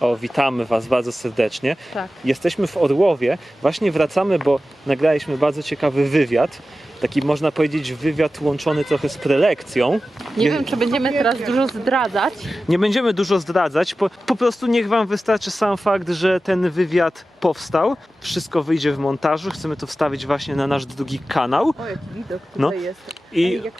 O, witamy Was bardzo serdecznie. Tak. Jesteśmy w Orłowie. Właśnie wracamy, bo nagraliśmy bardzo ciekawy wywiad. Taki można powiedzieć wywiad łączony trochę z prelekcją. Nie wiem, czy będziemy teraz dużo zdradzać. Nie będziemy dużo zdradzać, po, po prostu niech Wam wystarczy sam fakt, że ten wywiad powstał. Wszystko wyjdzie w montażu. Chcemy to wstawić właśnie na nasz drugi kanał. O, jaki widok tutaj No. jest. I Ej, jak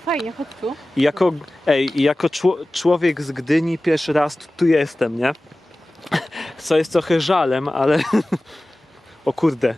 fajnie, chodź tu. Jako, ej, jako czło, człowiek z Gdyni pierwszy raz tu, tu jestem, nie? Co jest trochę żalem, ale... o kurde.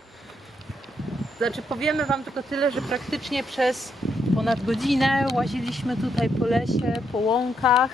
Znaczy powiemy wam tylko tyle, że praktycznie przez ponad godzinę łaziliśmy tutaj po lesie, po łąkach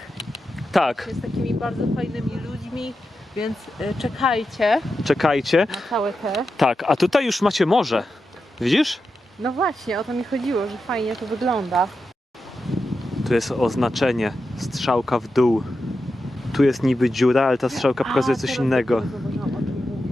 Tak, z takimi bardzo fajnymi ludźmi, więc y, czekajcie czekajcie. na całe te. Tak, a tutaj już macie morze. Widzisz? No właśnie, o to mi chodziło, że fajnie to wygląda. Tu jest oznaczenie. Strzałka w dół. Tu jest niby dziura, ale ta strzałka pokazuje coś innego.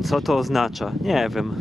Co to oznacza? Nie wiem.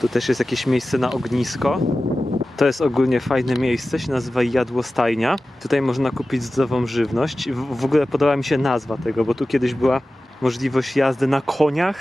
Tu też jest jakieś miejsce na ognisko. To jest ogólnie fajne miejsce, się nazywa Jadłostajnia. Tutaj można kupić zdrową żywność. W, w ogóle podoba mi się nazwa tego, bo tu kiedyś była możliwość jazdy na koniach.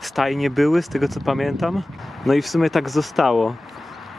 Stajnie były, z tego co pamiętam. No i w sumie tak zostało.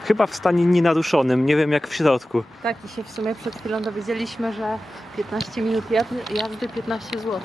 Chyba w stanie nienaruszonym, nie wiem jak w środku. Tak, i się w sumie przed chwilą dowiedzieliśmy, że 15 minut jazdy, jazdy 15 zł.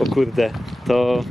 O kurde, to...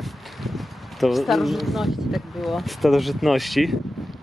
to W starożytności tak było. starożytności.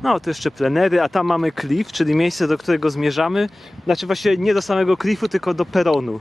No, to jeszcze plenery, a tam mamy klif, czyli miejsce, do którego zmierzamy. Znaczy właśnie nie do samego klifu, tylko do peronu.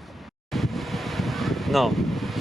No,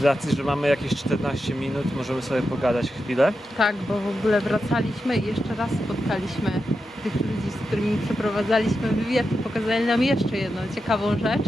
z racji, że mamy jakieś 14 minut, możemy sobie pogadać chwilę. Tak, bo w ogóle wracaliśmy i jeszcze raz spotkaliśmy tych ludzi, z którymi przeprowadzaliśmy wywiad i pokazali nam jeszcze jedną ciekawą rzecz.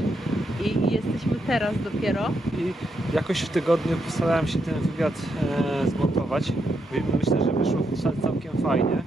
I, jesteśmy teraz dopiero. I jakoś w tygodniu postarałem się ten wywiad e, zmontować. Myślę, że wyszło cał- całkiem fajnie.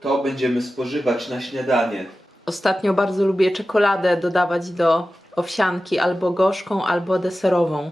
To będziemy spożywać na śniadanie. Ostatnio bardzo lubię czekoladę dodawać do owsianki, albo gorzką, albo deserową.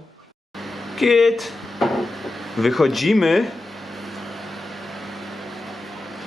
Kit! Wychodzimy.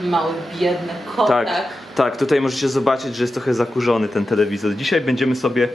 Mały, biedny kotek. Tak, tak, tutaj możecie zobaczyć, że jest trochę zakurzony ten telewizor. Dzisiaj będziemy sobie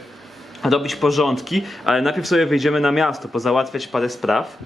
robić porządki, ale najpierw sobie wyjdziemy na miasto, pozałatwiać parę spraw.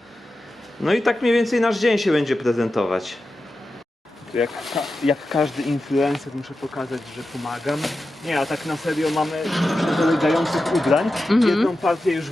No i tak mniej więcej nasz dzień się będzie prezentować. Jak, jak każdy influencer muszę pokazać, że pomagam. Nie, a tak na serio mamy dolegających ubrań. Jedną partię już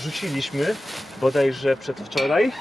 wrzuciliśmy, bodajże przedwczoraj.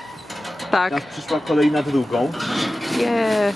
Tak. Teraz przyszła kolejna drugą. Je.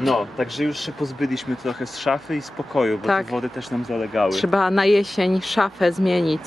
No, także już się pozbyliśmy trochę z szafy i z pokoju, bo Tak. te wody też nam zalegały. Trzeba na jesień szafę zmienić.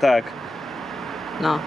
Tak. No.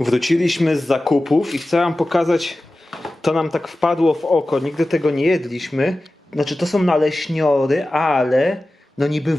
Wróciliśmy z zakupów i chcę wam pokazać, to nam tak wpadło w oko, nigdy tego nie jedliśmy. Znaczy to są naleśniory, ale no niby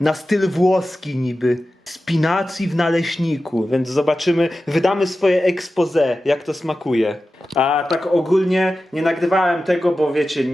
na styl włoski niby. Spinacji w naleśniku, więc zobaczymy, wydamy swoje expose, jak to smakuje. A tak ogólnie nie nagrywałem tego, bo wiecie,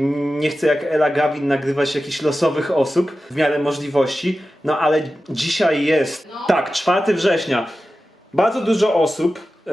nie chcę jak Ela Gavin nagrywać jakichś losowych osób w miarę możliwości. No ale dzisiaj jest, tak, 4 września. Bardzo dużo osób, e,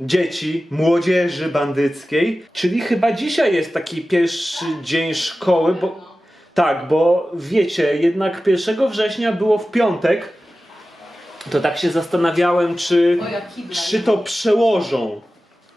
dzieci, młodzieży bandyckiej, czyli chyba dzisiaj jest taki pierwszy dzień szkoły, bo tak, bo wiecie, jednak 1 września było w piątek. To tak się zastanawiałem, czy, O, jak kibla. czy to przełożą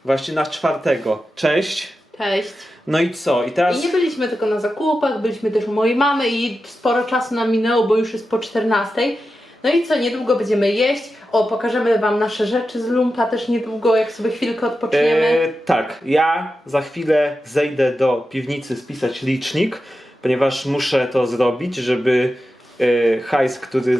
właśnie na czwartego. Cześć. Cześć. No i co? I teraz. I nie byliśmy tylko na zakupach, byliśmy też u mojej mamy i sporo czasu nam minęło, bo już jest po 14. No i co, niedługo będziemy jeść. O, pokażemy Wam nasze rzeczy z lumpa też niedługo, jak sobie chwilkę odpoczniemy. E, tak, ja za chwilę zejdę do piwnicy spisać licznik, ponieważ muszę to zrobić, żeby e, hajs, który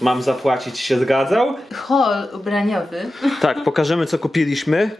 mam zapłacić się zgadzał. Hol ubraniowy. Tak, pokażemy co kupiliśmy.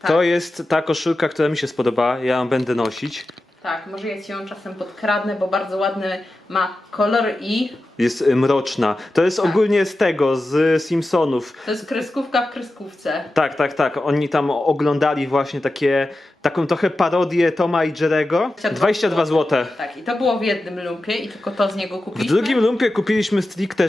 Tak. To jest ta koszulka, która mi się spodoba, ja ją będę nosić. Tak, może ja Ci ją czasem podkradnę, bo bardzo ładny ma kolor i Jest e, mroczna. To jest Tak. ogólnie z tego, z Simpsonów. to jest kreskówka w kreskówce. Tak, tak, tak. Oni tam oglądali właśnie takie, taką trochę parodię Toma i Jerego. 22 zł. Tak, i to było w jednym lumpie i tylko to z niego W kupiliśmy. drugim lumpie kupiliśmy stricte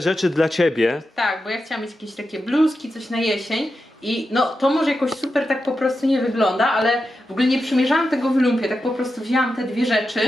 rzeczy dla ciebie. Tak, bo ja chciałam mieć jakieś takie bluzki, coś na jesień I no to może jakoś super tak po prostu nie wygląda, ale w ogóle nie przymierzałam tego w lumpie, tak po prostu wzięłam te dwie rzeczy,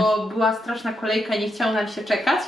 bo była straszna kolejka i nie chciało nam się czekać.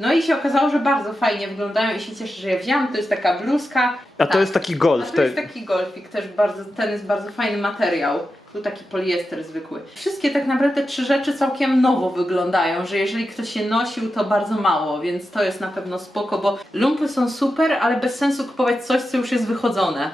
No i się okazało, że bardzo fajnie wyglądają i się cieszę, że je wzięłam. To jest taka bluzka. A to Tak. jest taki A golf. to te- jest taki golfik, też bardzo, ten jest bardzo fajny materiał. Tu taki poliester zwykły. Wszystkie tak naprawdę trzy rzeczy całkiem nowo wyglądają, że jeżeli ktoś je nosił, to bardzo mało, więc to jest na pewno spoko, bo lumpy są super, ale bez sensu kupować coś, co już jest wychodzone.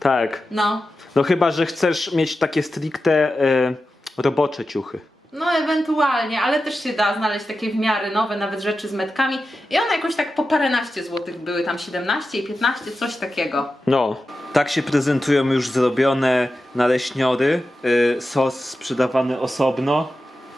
Tak. No, No chyba, że chcesz mieć takie stricte e, robocze ciuchy. No ewentualnie, ale też się da znaleźć takie w miarę nowe, nawet rzeczy z metkami. I one jakoś tak po paręnaście złotych były, tam 17 i 15, coś takiego. No. Tak się prezentują już zrobione naleśniory. y, sos sprzedawany osobno.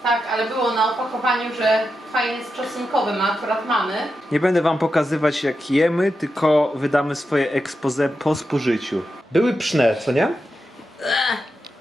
Tak, ale było na opakowaniu, że fajnie z czosnkowym, a akurat mamy. Nie będę wam pokazywać jak jemy, tylko wydamy swoje expose po spożyciu. Były pszne, co nie?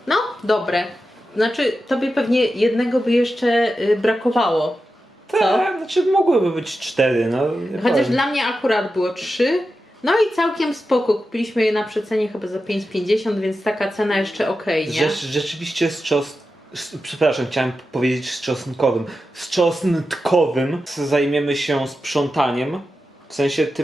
No, dobre. Znaczy, tobie pewnie jednego by jeszcze y, brakowało. Co? Tak, znaczy mogłyby być cztery, no. Chociaż powiem. dla mnie akurat było trzy. No i całkiem spoko. Kupiliśmy je na przecenie chyba za 5,50, więc taka cena jeszcze okej, nie? Rzecz, rzeczywiście z czos... z- Przepraszam, chciałem powiedzieć z czosnkowym. Z czosnkowym zajmiemy się sprzątaniem. W sensie ty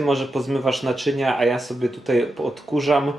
może pozmywasz naczynia, a ja sobie tutaj odkurzam.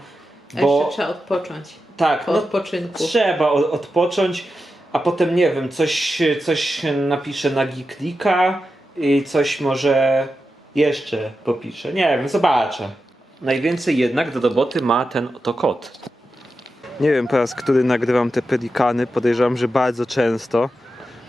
A Bo Jeszcze trzeba odpocząć. Tak, Po no, odpoczynku. trzeba odpocząć, a potem nie wiem, coś, coś napiszę na Geeklika i coś może jeszcze popiszę. Nie wiem, zobaczę. Najwięcej jednak do roboty ma ten oto kot. Nie wiem po raz który nagrywam te pelikany, podejrzewam, że bardzo często.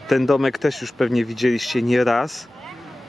Ten domek też już pewnie widzieliście nie raz.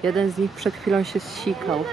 Jeden z nich przed chwilą się zsikał.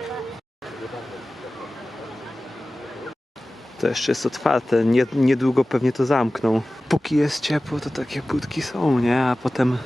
To jeszcze jest otwarte, nie, niedługo pewnie to zamkną. Póki jest ciepło, to takie budki są, nie? A potem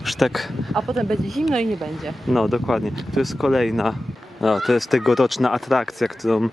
już tak A potem będzie zimno i nie będzie. No, dokładnie. To jest kolejna. No, to jest tegoroczna atrakcja, którą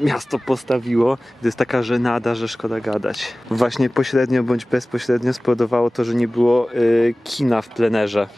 miasto postawiło. To jest taka żenada, że szkoda gadać. Właśnie pośrednio bądź bezpośrednio spowodowało to, że nie było y, kina w plenerze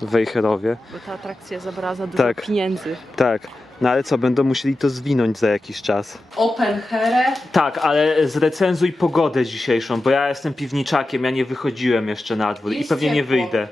w Wejherowie. Bo ta atrakcja zabrała za dużo Tak. pieniędzy. Tak. No ale co, będą musieli to zwinąć za jakiś czas. Open Here. Tak, ale zrecenzuj pogodę dzisiejszą, bo ja jestem piwniczakiem, ja nie wychodziłem jeszcze na dwór i Jest pewnie nie ciepło. wyjdę.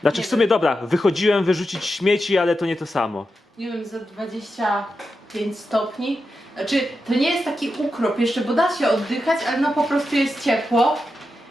Znaczy Nie w sumie dobra, wychodziłem wyrzucić śmieci, ale to nie to samo. nie wiem, za 25 stopni. Znaczy, to nie jest taki ukrop jeszcze, bo da się oddychać, ale no po prostu jest ciepło.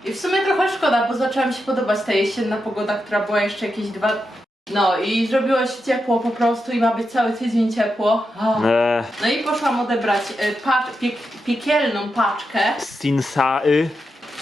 I w sumie trochę szkoda, bo zaczęła mi się podobać ta jesienna pogoda, która była jeszcze jakieś dwa... No i zrobiło się ciepło po prostu i ma być cały tydzień ciepło. O. Eee, No i poszłam odebrać y, pacz, piek, piekielną paczkę, Sinsai.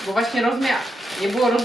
bo właśnie rozmiar... Nie było, roz,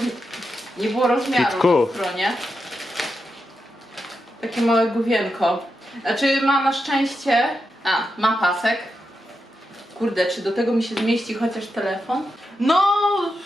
nie było rozmiaru Kitku. na stronie. Takie małe główienko. Znaczy ma na szczęście... A, ma pasek. Kurde, czy do tego mi się zmieści chociaż telefon? No!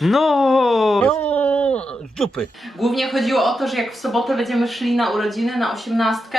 No! No, z dupy. Głównie chodziło o to, że jak w sobotę będziemy szli na urodziny, na osiemnastkę,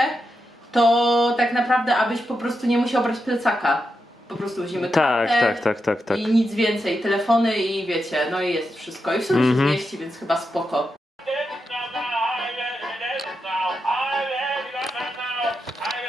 to tak naprawdę abyś po prostu nie musiał brać plecaka. Po prostu weźmiemy Tak, kartę tak, tak, tak, tak. I nic więcej, telefony i wiecie, no i jest wszystko. I w sumie Mhm. się zmieści, więc chyba spoko.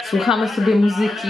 Słuchamy sobie muzyki.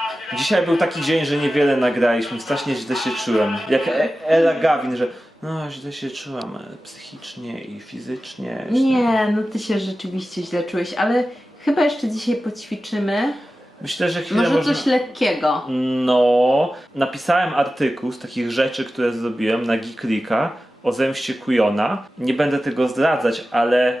Dzisiaj był taki dzień, że niewiele nagraliśmy, strasznie źle się czułem. Jak E- Ella Gavin, że no źle się czułam e, psychicznie i fizycznie. Nie, no ty się rzeczywiście źle czułeś, ale chyba jeszcze dzisiaj poćwiczymy. Myślę, że chwilę Może można... coś lekkiego. No, napisałem artykuł z takich rzeczy, które zrobiłem na Geeklika o zemście Kujona. Nie będę tego zdradzać, ale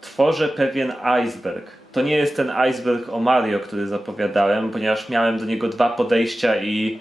tworzę pewien iceberg. To nie jest ten iceberg o Mario, który zapowiadałem, ponieważ miałem do niego dwa podejścia i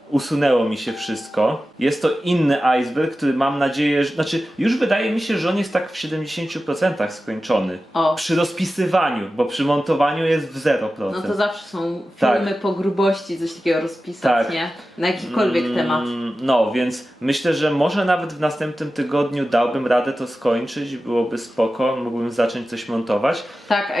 usunęło mi się wszystko. Jest to inny iceberg, który mam nadzieję, że... Znaczy, już wydaje mi się, że on jest tak w 70% skończony. O. Przy rozpisywaniu, bo przy montowaniu jest w 0%. No to zawsze są Tak. filmy po grubości, coś takiego rozpisać, Tak. nie? Na jakikolwiek Mm, temat. No, więc myślę, że może nawet w następnym tygodniu dałbym radę to skończyć, byłoby spoko, mógłbym zacząć coś montować. Tak, a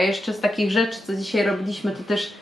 jeszcze z takich rzeczy, co dzisiaj robiliśmy, to też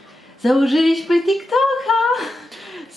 założyliśmy TikToka.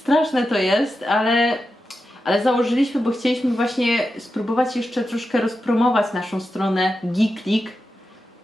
Straszne to jest, ale, ale założyliśmy, bo chcieliśmy właśnie spróbować jeszcze troszkę rozpromować naszą stronę Geeklik.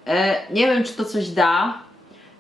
E, nie wiem, czy to coś da.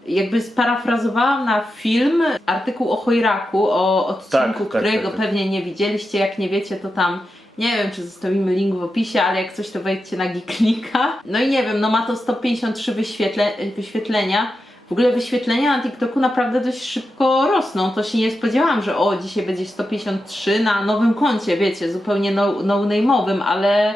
jakby sparafrazowałam na film artykuł o Chojraku, o odcinku, tak, którego tak, tak. pewnie nie widzieliście. Jak nie wiecie, to tam nie wiem, czy zostawimy link w opisie, ale jak coś, to wejdźcie na Geeknika. No i nie wiem, no ma to 153 wyświetle, wyświetlenia. W ogóle wyświetlenia na TikToku naprawdę dość szybko rosną. To się nie spodziewałam, że o, dzisiaj będzie 153 na nowym koncie, wiecie, zupełnie no, no-name'owym, ale,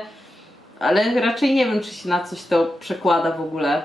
ale raczej nie wiem, czy się na coś to przekłada w ogóle.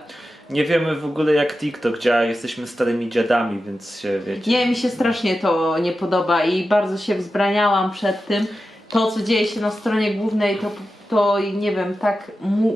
Nie wiemy w ogóle jak TikTok działa, jesteśmy starymi dziadami, więc się wiecie. Nie, mi się strasznie to nie podoba i bardzo się wzbraniałam przed tym. To, co dzieje się na stronie głównej, to, to nie wiem, tak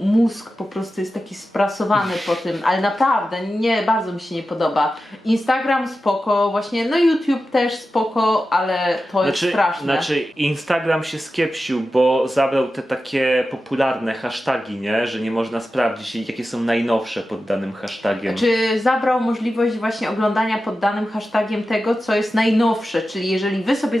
mózg po prostu jest taki sprasowany po tym, ale naprawdę, nie, bardzo mi się nie podoba. Instagram spoko, właśnie, no YouTube też spoko, ale to jest straszne. Znaczy Instagram się skiepsił, bo zabrał te takie popularne hasztagi, nie? Że nie można sprawdzić jakie są najnowsze pod danym hashtagiem. Czy zabrał możliwość właśnie oglądania pod danym hashtagiem tego, co jest najnowsze? Czyli jeżeli wy sobie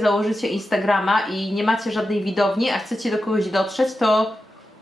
założycie Instagrama i nie macie żadnej widowni, a chcecie do kogoś dotrzeć, to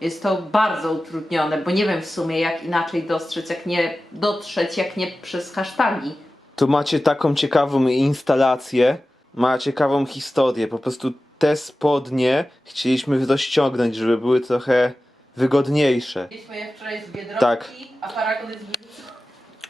jest to bardzo utrudnione, bo nie wiem w sumie jak inaczej dostrzec, jak nie dotrzeć, jak nie przez hashtagi. Tu macie taką ciekawą instalację, ma ciekawą historię. Po prostu te spodnie chcieliśmy rozciągnąć, żeby były trochę wygodniejsze. Wczoraj z Biedronki, Tak. a paragony z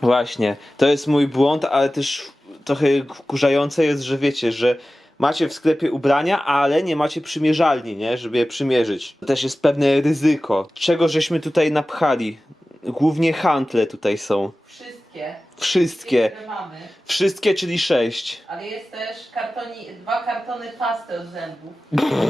Właśnie, to jest mój błąd, ale też trochę wkurzające jest, że wiecie, że macie w sklepie ubrania, ale nie macie przymierzalni, nie? Żeby je przymierzyć. To też jest pewne ryzyko. Czego żeśmy tutaj napchali? Głównie hantle tutaj są. Wszystkie. Wszystkie. Które mamy. Wszystkie, czyli sześć. Ale jest też kartoni, dwa kartony pasty od zębów.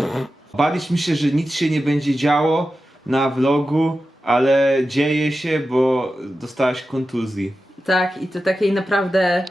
Baliśmy się, że nic się nie będzie działo na vlogu, ale dzieje się, bo dostałaś kontuzji. Tak, i to takiej naprawdę,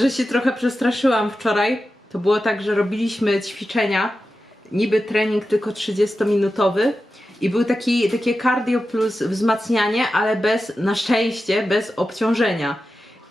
że się trochę przestraszyłam wczoraj. To było tak, że robiliśmy ćwiczenia, niby trening tylko 30-minutowy i był taki, takie cardio plus wzmacnianie, ale bez, na szczęście, bez obciążenia.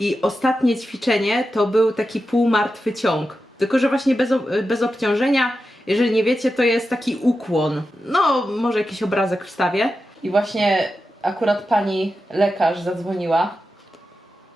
I ostatnie ćwiczenie to był taki półmartwy ciąg. Tylko, że właśnie bez, bez obciążenia, jeżeli nie wiecie, to jest taki ukłon. No, może jakiś obrazek wstawię. I właśnie akurat pani lekarz zadzwoniła.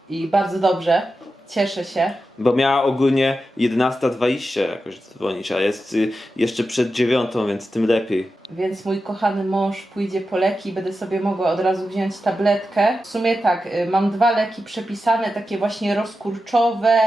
I bardzo dobrze. Cieszę się. Bo miała ogólnie 11.20 jakoś dzwonić, a jest y, jeszcze przed dziewiątą, więc tym lepiej. Więc mój kochany mąż pójdzie po leki i będę sobie mogła od razu wziąć tabletkę. W sumie tak, y, mam dwa leki przepisane, takie właśnie rozkurczowe,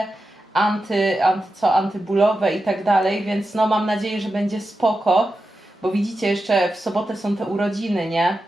anty, anty, co, antybólowe i tak dalej, więc no mam nadzieję, że będzie spoko. Bo widzicie, jeszcze w sobotę są te urodziny, nie?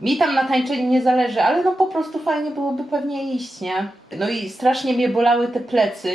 Mi tam na tańczeniu nie zależy, ale no po prostu fajnie byłoby pewnie iść, nie? No i strasznie mnie bolały te plecy.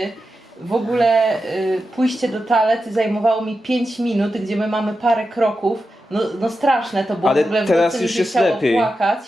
W ogóle y, pójście do toalety zajmowało mi 5 minut, gdzie my mamy parę kroków. No, no straszne to było. Ale w ogóle w teraz nocy już jest lepiej. płakać.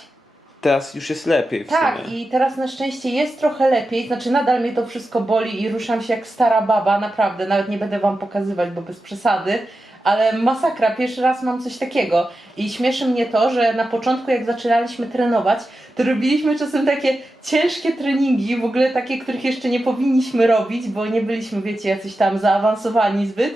Teraz już jest lepiej w Tak, sumie. i teraz na szczęście jest trochę lepiej. Znaczy, nadal mnie to wszystko boli i ruszam się jak stara baba, naprawdę. Nawet nie będę wam pokazywać, bo bez przesady. Ale masakra, pierwszy raz mam coś takiego. I śmieszy mnie to, że na początku, jak zaczynaliśmy trenować, to robiliśmy czasem takie ciężkie treningi, w ogóle takie, których jeszcze nie powinniśmy robić, bo nie byliśmy, wiecie, jacyś tam zaawansowani zbyt.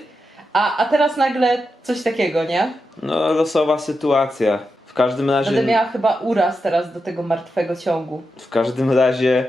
A, a teraz nagle coś takiego, nie? No, losowa sytuacja. W każdym razie. Będę miała chyba uraz teraz do tego martwego ciągu. W każdym razie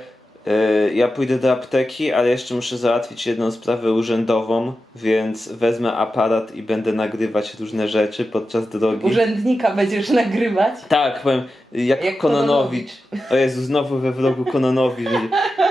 y, ja pójdę do apteki, ale jeszcze muszę załatwić jedną sprawę urzędową, więc wezmę aparat i będę nagrywać różne rzeczy podczas drogi. Urzędnika będziesz nagrywać. Tak, powiem, jak, Jak Kononowicz. O Jezu, znowu we vlogu Kononowicz.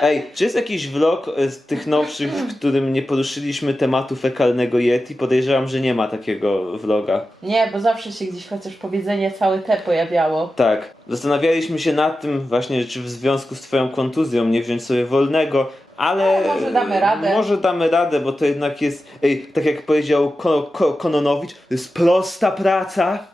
Ej, czy jest jakiś vlog e, z tych nowszych, w którym nie poruszyliśmy tematu fekalnego Yeti? Podejrzewam, że nie ma takiego vloga. Nie, bo zawsze się gdzieś chociaż powiedzenie całe te pojawiało. Tak. Zastanawialiśmy się nad tym właśnie, czy w związku z twoją kontuzją nie wziąć sobie wolnego, ale... No, może damy radę. Może damy radę, bo to jednak jest, ej, tak jak powiedział Ko Ko Kononowicz, to jest prosta praca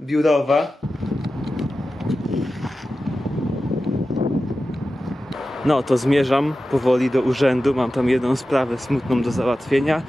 biurowa. No, to zmierzam powoli do urzędu. Mam tam jedną sprawę smutną do załatwienia,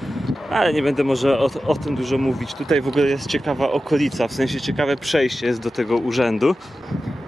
ale nie będę może o, o tym dużo mówić. Tutaj w ogóle jest ciekawa okolica, w sensie ciekawe przejście jest do tego urzędu.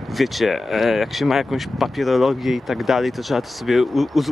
Wiecie, e, jak się ma jakąś papierologię i tak dalej, to trzeba to sobie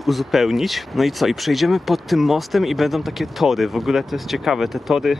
uzupełnić. No i co? I przejdziemy pod tym mostem i będą takie tory. W ogóle to jest ciekawe, te tory,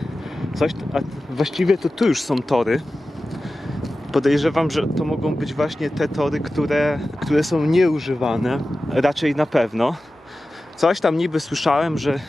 coś, a właściwie to tu już są tory Podejrzewam, że to mogą być właśnie te tory, które, które są nieużywane. Raczej na pewno. Coś tam niby słyszałem, że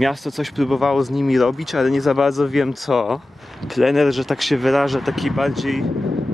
miasto coś próbowało z nimi robić, ale nie za bardzo wiem co. Plener, że tak się wyrażę, taki bardziej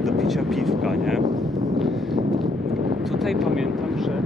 do picia piwka, nie? Tutaj pamiętam, że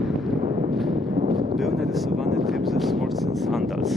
był narysowany typ ze Swords and Sandals.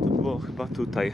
To było chyba tutaj.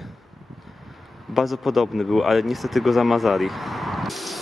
Bardzo podobny był, ale niestety go zamazali.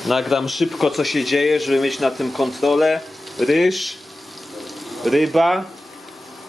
Nagram szybko co się dzieje, żeby mieć na tym kontrolę. Ryż, ryba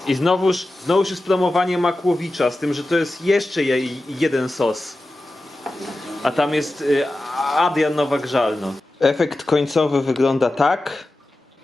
i znowuż, znowuż jest promowanie Makłowicza, z tym, że to jest jeszcze je, jeden sos. A tam jest y, Adrian Nowak-Żalno. Efekt końcowy wygląda tak.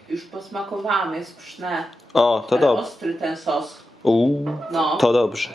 Już posmakowałam, jest pyszne. O, to dobrze. ostry ten sos. Uuu, No. to dobrze.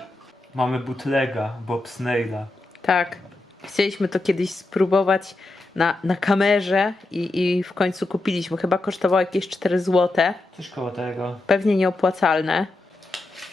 Mamy bootlega, Bob Snaila. Tak. Chcieliśmy to kiedyś spróbować na, na kamerze i, i w końcu kupiliśmy. Chyba kosztowało jakieś 4 zł. Coś koło tego. Pewnie nieopłacalne.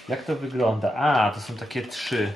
Jak to wygląda? A, to są takie trzy.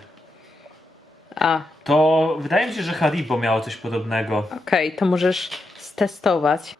A, To wydaje mi się, że Haribo miało coś podobnego. okej, to możesz stestować.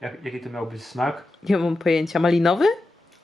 Jak, jaki to miał być smak? Nie mam pojęcia. Malinowy?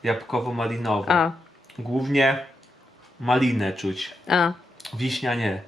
Jabłkowo-malinowy. A, Głównie malinę czuć. a. Wiśnia nie.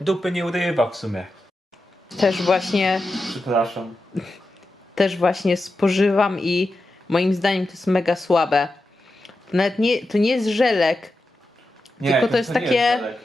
Dupy nie urywa w sumie. Też właśnie, Przepraszam. też właśnie spożywam i moim zdaniem to jest mega słabe. Nawet nie, to nie jest żelek. Tylko to jest nie takie- żelek.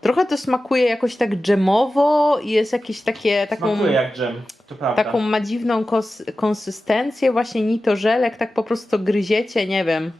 Trochę to smakuje jakoś tak dżemowo i jest jakieś takie, taką, Smakuje jak dżem, to prawda. taką ma dziwną kos- konsystencję, właśnie ni to żelek, tak po prostu to gryziecie, nie wiem.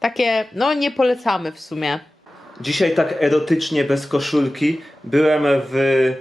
Takie, no nie polecamy w sumie. Dzisiaj tak erotycznie, bez koszulki. Byłem w.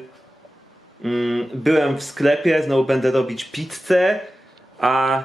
Mm, byłem w sklepie, znowu będę robić pizzę, a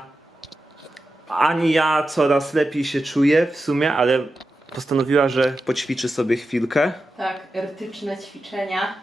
ani ja coraz lepiej się czuję w sumie, ale postanowiła, że poćwiczy sobie chwilkę. Tak, ertyczne ćwiczenia.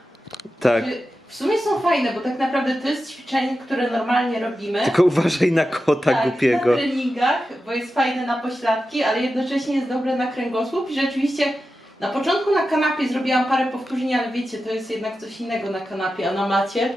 Tak. W sumie są fajne, bo tak naprawdę to jest ćwiczenie, które normalnie robimy. Tylko uważaj na kota tak, głupiego. na treningach, bo jest fajne na pośladki, ale jednocześnie jest dobre na kręgosłup i rzeczywiście na początku na kanapie zrobiłam parę powtórzeń, ale wiecie, to jest jednak coś innego na kanapie, a na macie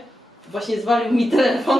właśnie zwalił mi telefon.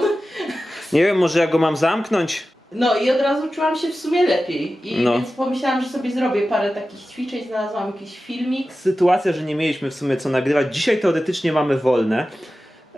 Nie wiem, może ja go mam zamknąć? No i od razu czułam się w sumie lepiej. I No. więc pomyślałam, że sobie zrobię parę takich ćwiczeń, znalazłam jakiś filmik. Sytuacja, że nie mieliśmy w sumie co nagrywać. Dzisiaj teoretycznie mamy wolne.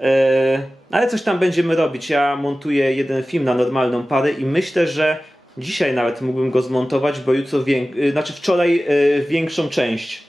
Eee, ale coś tam będziemy robić. Ja montuję jeden film na normalną parę i myślę, że dzisiaj nawet mógłbym go zmontować, bo jutro, wię- y, znaczy wczoraj y, większą część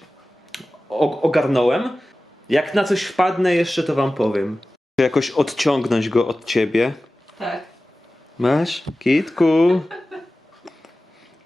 ogarnąłem. Jak na coś wpadnę jeszcze, to wam powiem. Jakoś odciągnąć go od ciebie. Tak. Masz? Kitku.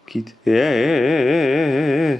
Kit. Eee.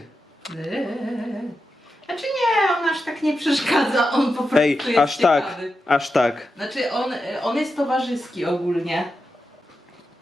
Znaczy nie, on aż tak nie przeszkadza, on po prostu Ej, jest aż tak, aż tak. Znaczy on, on jest towarzyski ogólnie.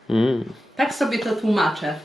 Mm. Tak sobie to tłumaczę.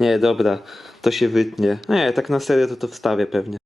Nie, dobra, to się wytnie. Nie, tak na serio to to wstawię pewnie.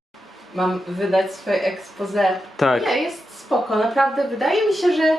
Mam wydać swoje expose. Tak. Nie, jest spoko. Naprawdę wydaje mi się, że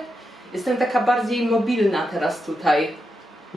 jestem taka bardziej mobilna teraz tutaj.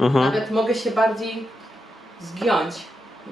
Aha. Nawet mogę się bardziej zgiąć.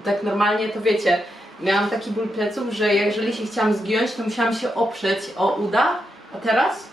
Tak normalnie to wiecie, miałam taki ból pleców, że jeżeli się chciałam zgiąć, to musiałam się oprzeć o uda, a teraz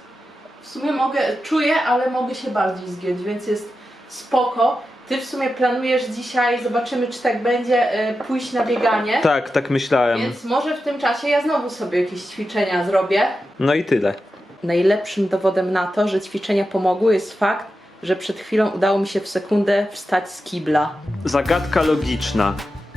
w sumie mogę, czuję, ale mogę się bardziej zgiąć, więc jest spoko. Ty w sumie planujesz dzisiaj, zobaczymy czy tak będzie, y, pójść na bieganie. Tak, tak myślałem. Więc może w tym czasie ja znowu sobie jakieś ćwiczenia zrobię. No i tyle. Najlepszym dowodem na to, że ćwiczenia pomogły jest fakt, że przed chwilą udało mi się w sekundę wstać z kibla. Zagadka logiczna.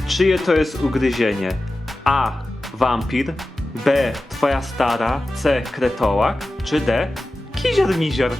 Czyje to jest ugryzienie? A. Wampir. B. Twoja stara. C. Kretołak. Czy D. Kizior mizior.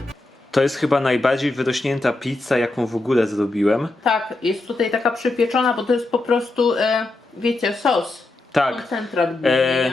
To jest chyba najbardziej wyrośnięta pizza, jaką w ogóle zrobiłem. Tak, jest tutaj taka przypieczona, bo to jest po prostu, e, wiecie, sos. Tak. Koncentrat E?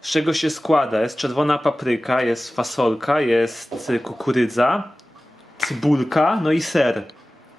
Z czego się składa? Jest czerwona papryka, jest fasolka, jest kukurydza, cebulka, no i ser.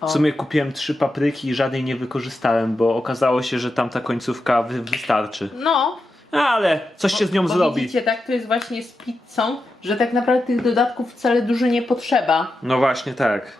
W sumie kupiłem trzy papryki i żadnej nie wykorzystałem, bo okazało się, że tamta końcówka wy- wystarczy. No, Ale coś się z nią bo zrobi. widzicie, tak to jest właśnie z pizzą, że tak naprawdę tych dodatków wcale dużo nie potrzeba. No właśnie tak.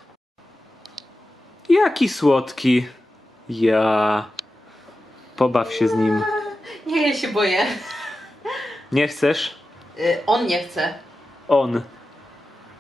Jaki słodki. Ja. Pobaw się z nim. Nie, ja się boję. Nie chcesz? Y, on nie chce, On.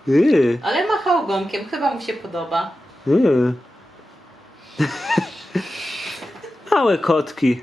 Yy, ale macha ogonkiem, chyba mu się podoba. yy. Małe kotki.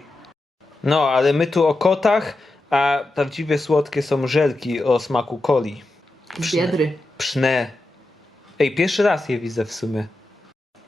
No, ale my tu o kotach, a prawdziwie słodkie są żelki o smaku coli. Biedry. Pszne. Ej, pierwszy raz je widzę w sumie.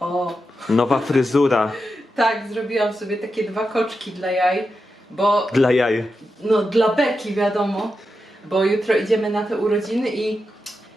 O, Nowa fryzura tak, zrobiłam sobie takie dwa koczki dla jaj, bo dla jaj. no dla beki wiadomo, bo jutro idziemy na te urodziny i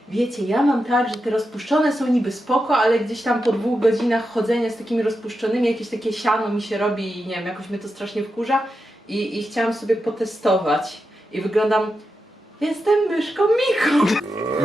wiecie, ja mam tak, że te rozpuszczone są niby spoko, ale gdzieś tam po dwóch godzinach chodzenia z takimi rozpuszczonymi jakieś takie siano mi się robi i nie wiem, jakoś mnie to strasznie wkurza i, i chciałam sobie potestować i wyglądam, jestem myszką Miku.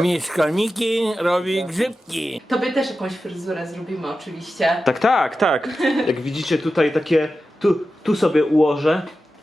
Mieszkalniki robi grzybki. Tobie też jakąś fryzurę zrobimy oczywiście. Tak, tak, tak. Jak widzicie tutaj takie, tu, tu sobie ułożę,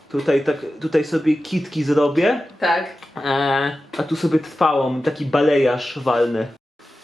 tutaj, tak, tutaj sobie kitki zrobię, Tak. e, a tu sobie trwałą, taki balejarz walny.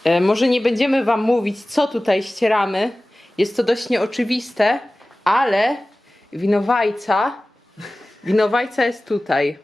E, może nie będziemy Wam mówić, co tutaj ścieramy. Jest to dość nieoczywiste, ale winowajca, winowajca jest tutaj.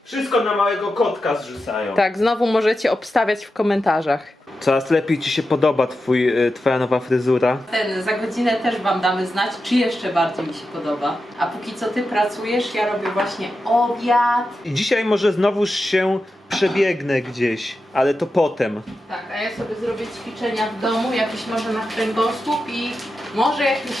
Wszystko na małego kotka zrzucają. Tak, znowu możecie obstawiać w komentarzach. Coraz lepiej ci się podoba twój, y, twoja nowa fryzura. Ten, za godzinę też Wam damy znać, czy jeszcze bardziej mi się podoba. A póki co Ty pracujesz, ja robię właśnie obiad. I dzisiaj może znowuż się przebiegnę gdzieś, ale to potem. Tak, a ja sobie zrobię ćwiczenia w domu, jakieś może na kręgosłup i może jakieś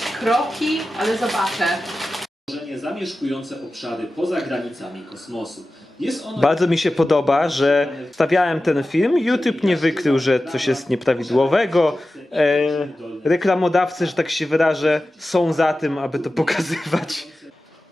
kroki, ale zobaczę. Stworzenie zamieszkujące obszary poza granicami kosmosu. Ono Bardzo mi się podoba, że stawiałem ten film, YouTube nie wykrył, że coś jest nieprawidłowego. E, reklamodawcy, że tak się wyrażę, są za tym, aby to pokazywać.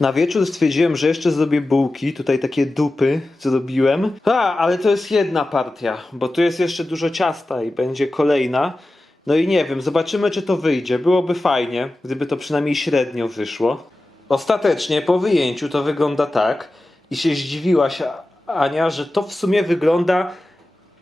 Na wieczór stwierdziłem, że jeszcze zrobię bułki, tutaj takie dupy zrobiłem. A, ale to jest jedna partia, bo tu jest jeszcze dużo ciasta i będzie kolejna. No i nie wiem, zobaczymy czy to wyjdzie. Byłoby fajnie, gdyby to przynajmniej średnio wyszło. Ostatecznie po wyjęciu to wygląda tak i się zdziwiła się Ania, że to w sumie wygląda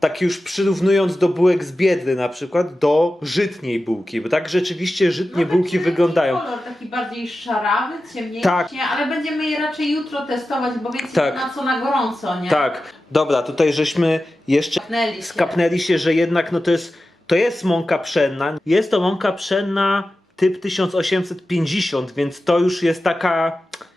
tak już przyrównując do bułek z biedry na przykład do żytniej bułki, bo tak rzeczywiście żytnie bułki wyglądają. Kolor taki bardziej szarawy, ciemniejszy, Tak. ale będziemy je raczej jutro testować, bo wiecie Tak. na co na gorąco, nie? Tak, dobra, tutaj żeśmy jeszcze Skapnęli się. skapnęli się, że jednak no to jest, to jest mąka pszenna. Jest to mąka pszenna typ 1850, więc to już jest taka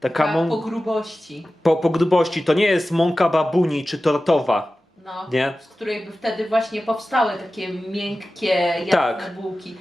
taka Tak, po grubości. po, po grubości. To nie jest mąka babuni czy tortowa. No, Nie? z której by wtedy właśnie powstały takie miękkie, jasne Tak. bułki.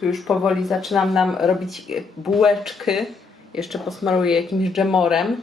Tu już powoli zaczynam nam robić bułeczki. Jeszcze posmaruję jakimś dżemorem.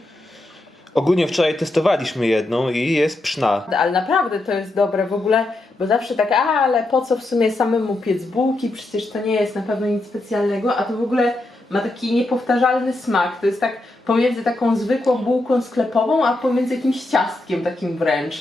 Ogólnie wczoraj testowaliśmy jedną i jest przna. Ale naprawdę to jest dobre w ogóle, bo zawsze tak, a ale po co w sumie samemu piec bułki, przecież to nie jest na pewno nic specjalnego, a to w ogóle ma taki niepowtarzalny smak. To jest tak pomiędzy taką zwykłą bułką sklepową, a pomiędzy jakimś ciastkiem takim wręcz.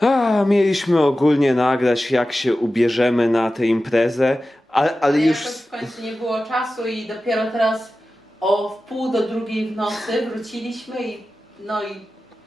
A, mieliśmy ogólnie nagrać jak się ubierzemy na tę imprezę, ale, ale już... Jakoś w końcu nie było czasu i dopiero teraz o wpół do drugiej w nocy wróciliśmy i no i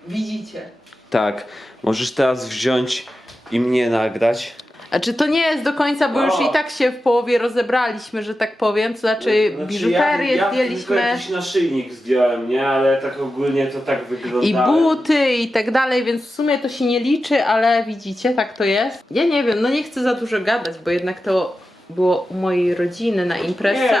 widzicie. Tak, możesz teraz wziąć i mnie nagrać. A czy to nie jest do końca, bo już i tak się w połowie rozebraliśmy, że tak powiem, to znaczy biżuterię zdjęliśmy. naszyjnik zdjąłem, nie? Ale tak ogólnie to tak wygląda. I buty i tak dalej, więc w sumie to się nie liczy, ale widzicie, tak to jest. Ja nie wiem, no nie chcę za dużo gadać, bo jednak to było u mojej rodziny na imprezce, Nie, nie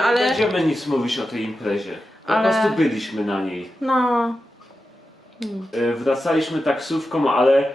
ale będziemy nic mówić o tej imprezie. Po Ale- prostu byliśmy na niej. no, E, Wracaliśmy taksówką, ale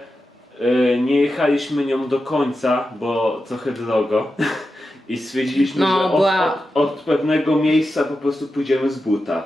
e, nie jechaliśmy nią do końca, bo trochę drogo. I stwierdziliśmy, No, że od, była- od, od pewnego miejsca po prostu pójdziemy z buta.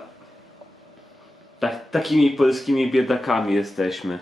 Tak, takimi polskimi biedakami jesteśmy.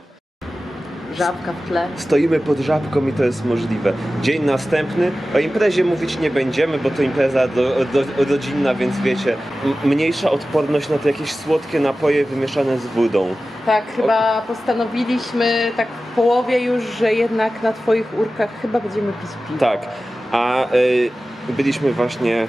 Żabka w tle. Stoimy pod żabką i to jest możliwe. Dzień następny. O imprezie mówić nie będziemy, bo to impreza do, do, rodzinna, więc wiecie, mniejsza odporność na te jakieś słodkie napoje wymieszane z wodą. Tak, chyba postanowiliśmy tak w połowie już, że jednak na twoich urkach chyba będziemy pić piwo. Tak, a y, byliśmy właśnie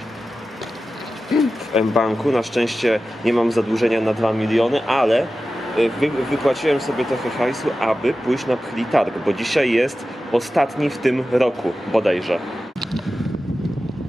w M-Banku. Na szczęście nie mam zadłużenia na 2 miliony, ale wy, wypłaciłem sobie trochę hajsu, aby pójść na Pchli Targ, bo dzisiaj jest ostatni w tym roku bodajże.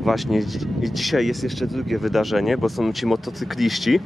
Właśnie, dzi- dzisiaj jest jeszcze drugie wydarzenie, bo są ci motocykliści.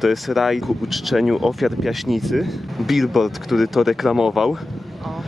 To jest raj ku uczczeniu ofiar Piaśnicy. Billboard, który to reklamował.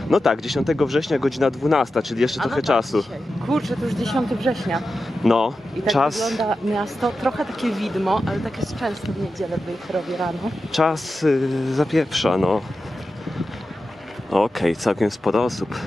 No tak, 10 września, godzina 12, czyli jeszcze A no trochę tak, czasu. dzisiaj. Kurczę, to już 10 września. No, I tak czas, wygląda miasto, trochę takie widmo, ale tak jest często w niedzielę w Wejherowie rano. czas y, zapieprza, no. Okej, całkiem sporo osób.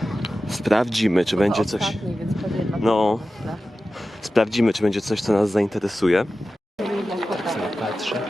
Sprawdzimy, czy będzie coś. Ostatni, więc pewnie dlatego No. Sprawdzimy, czy będzie coś, co nas zainteresuje. Patrzę.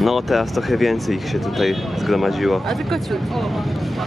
No, teraz trochę więcej ich się tutaj zgromadziło. A tylko ciut.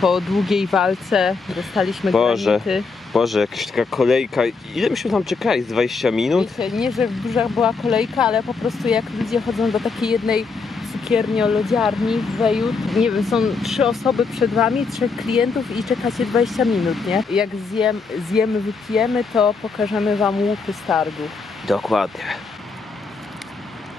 Po długiej walce dostaliśmy Boże. granity. Boże, jakaś taka kolejka. Ile myśmy tam czekali? Z 20 minut? Wiecie, nie, że w dużach była kolejka, ale po prostu jak ludzie chodzą do takiej jednej cukierni-lodziarni w Weju, nie wiem, są trzy osoby przed wami, trzech klientów i czekacie 20 minut, nie? Jak zjem, zjemy, wypijemy, to pokażemy wam łupy z targu. Dokładnie.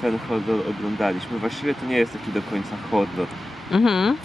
Ten horror oglądaliśmy. Właściwie to nie jest taki do końca horror. Mhm.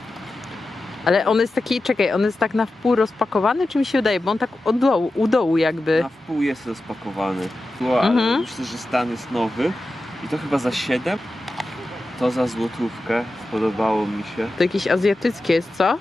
Ale on jest taki, czekaj, on jest tak na wpół rozpakowany, czy mi się wydaje, bo on tak od dołu, u dołu jakby. Na wpół jest rozpakowany. Było, ale Mhm. myślę, że stan jest nowy. I to chyba za 7. To za złotówkę. Spodobało mi się. To jakieś azjatyckie jest, co?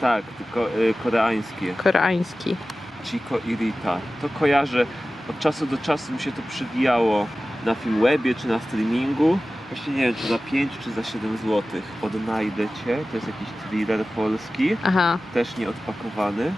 Tak, tylko y, koreańskie. Koreański. Chico i Rita. To kojarzę. Od czasu do czasu mi się to przywijało na Filmwebie czy na streamingu. Właśnie nie wiem, czy za 5 czy za 7 zł. Odnajdę Cię. To jest jakiś thriller polski. Aha. Też nieodpakowany.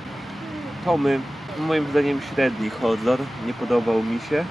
Tomy, moim zdaniem średni horror. Nie podobał mi się.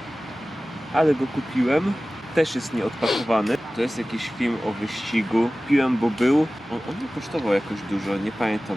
Ale go kupiłem. Też jest nieodpakowany. To jest jakiś film o wyścigu. Kupiłem, bo był. On, on nie kosztował jakoś dużo, nie pamiętam.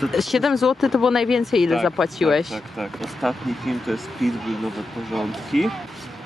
To, 7 zł to było najwięcej, ile tak, zapłaciłeś. Tak, tak, tak. Ostatni film to jest Pitbull Nowe Porządki.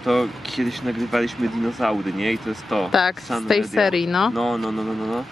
To kiedyś nagrywaliśmy dinozaury, nie? I to jest to. Tak, Sun z tej Media. serii, no. No, no, no, no, no, no.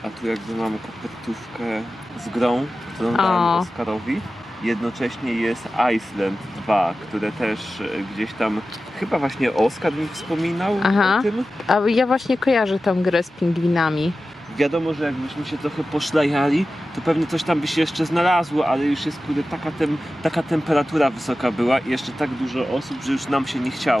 A tu jakby mamy kopertówkę z grą, którą O. dałem Oskarowi. Jednocześnie jest Iceland 2, które też e, gdzieś tam, chyba właśnie Oskar mi wspominał Aha. o tym. A ja właśnie kojarzę tą grę z pingwinami. Wiadomo, że jakbyśmy się trochę poszlajali, to pewnie coś tam by się jeszcze znalazło, ale już jest kurde, taka, tem, taka temperatura wysoka była i jeszcze tak dużo osób, że już nam się nie chciało.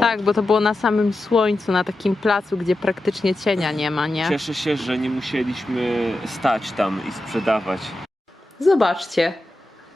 Tak, bo to było na samym słońcu, na takim placu, gdzie praktycznie cienia nie ma, nie? Cieszę się, że nie musieliśmy stać tam i sprzedawać. Zobaczcie.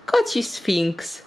Koci Sfinks.